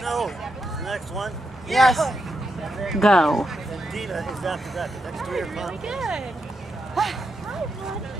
No. Next one. Yes. Go. And Dina is after that. The next three are Very fun. good. Hi, buddy.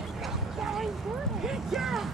Going good. Good job.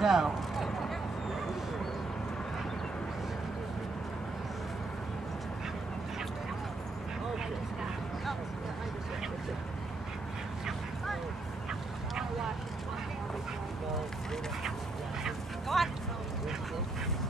Go.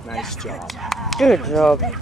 Nice job. Good job.